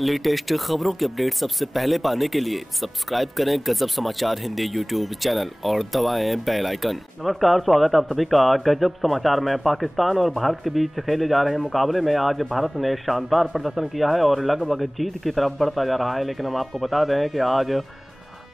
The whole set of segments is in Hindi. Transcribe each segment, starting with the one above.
लेटेस्ट खबरों के अपडेट सबसे पहले पाने के लिए सब्सक्राइब करें गजब समाचार हिंदी यूट्यूब चैनल और दबाएँ बेल आइकन। नमस्कार, स्वागत आप सभी का गजब समाचार में। पाकिस्तान और भारत के बीच खेले जा रहे मुकाबले में आज भारत ने शानदार प्रदर्शन किया है और लगभग जीत की तरफ़ बढ़ता जा रहा है। लेकिन हम आपको बता दें कि आज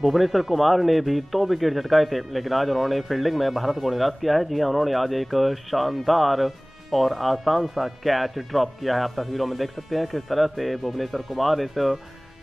भुवनेश्वर कुमार ने भी दो विकेट झटकाए थे, लेकिन आज उन्होंने फील्डिंग में भारत को निराश किया है। जी हाँ उन्होंने आज एक शानदार और आसान सा कैच ड्रॉप किया है आप तस्वीरों में देख सकते हैं किस तरह से भुवनेश्वर कुमार इस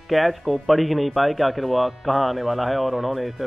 कैच को पढ़ ही नहीं पाए कि आखिर वह कहाँ आने वाला है और उन्होंने इस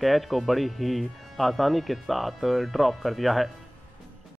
कैच को बड़ी ही आसानी के साथ ड्रॉप कर दिया है।